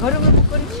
걸음을 못 걸으시.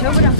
저거랑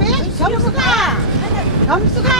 왜 점수가? 점수가?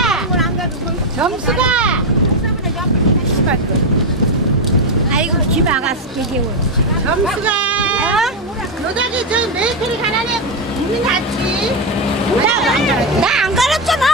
점수가? 아이고 기 막았을 게 개월. 점수가? 여자기 저 메이크를 가라네. 우리 같이. 나 안 갈았잖아.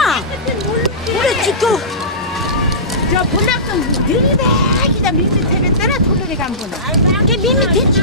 지금 저 볼락좀 밀리대기다 밀리대를 따라 토들이 간 분은. 이게 밋밋했지.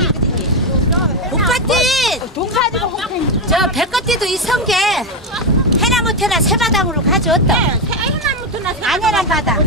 오빠띠 돈 가지고 호텔. 저 백거띠도 있은 게 해나 못해나 세바당으로 가져왔다. 해나부터 나 아내랑 받아.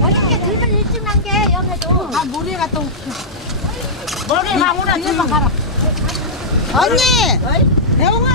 어저께 들면 일찍 난게 여기도. 아 머리가 또. 머리 가무나 뒤에만 가라. 언니. 대웅아.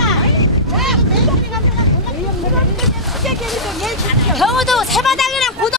경우도 고등